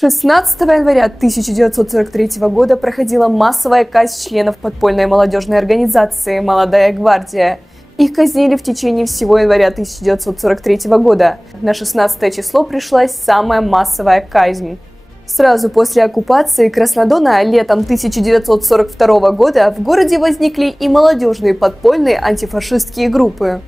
16 января 1943 года проходила массовая казнь членов подпольной молодежной организации «Молодая гвардия». Их казнили в течение всего января 1943 года. На 16 число пришлась самая массовая казнь. Сразу после оккупации Краснодона летом 1942 года в городе возникли и молодежные подпольные антифашистские группы.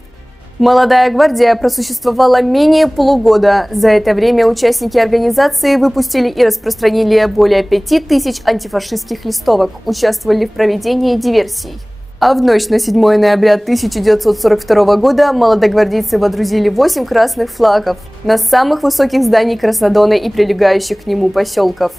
Молодая гвардия просуществовала менее полугода. За это время участники организации выпустили и распространили более 5000 антифашистских листовок, участвовали в проведении диверсий. А в ночь на 7 ноября 1942 года молодогвардейцы водрузили 8 красных флагов на самых высоких зданиях Краснодона и прилегающих к нему поселков.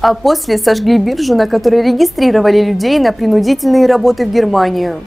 А после сожгли биржу, на которой регистрировали людей на принудительные работы в Германию.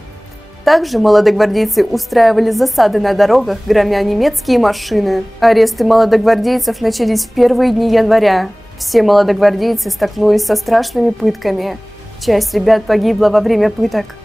Также молодогвардейцы устраивали засады на дорогах, громя немецкие машины. Аресты молодогвардейцев начались в первые дни января. Все молодогвардейцы столкнулись со страшными пытками. Часть ребят погибла во время пыток.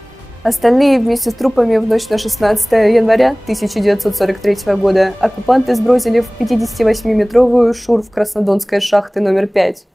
Остальные вместе с трупами в ночь на 16 января 1943 года оккупанты сбросили в 58-метровую шур в Краснодонской шахты номер 5.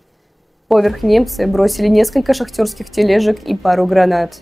Поверх немцы бросили несколько шахтерских тележек и пару гранат.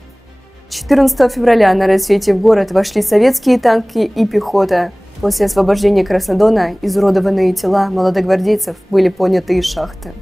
14 февраля на рассвете в город вошли советские танки и пехота. После освобождения Краснодона изуродованные тела молодогвардейцев были поняты из шахты.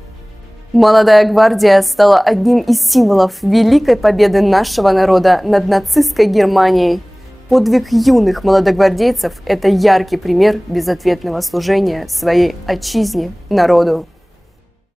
Молодая гвардия стала одним из символов великой победы нашего народа над нацистской Германией. Подвиг юных молодогвардейцев – это яркий пример безответного служения своей отчизне, народу.